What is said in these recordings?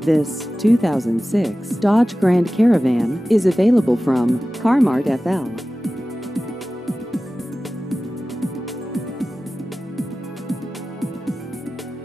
This 2006 Dodge Grand Caravan is available from Car-Mart FL.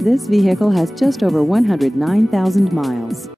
This vehicle has just over 109,000 miles.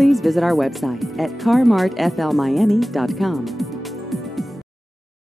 Please visit our website at carmartflmiami.com.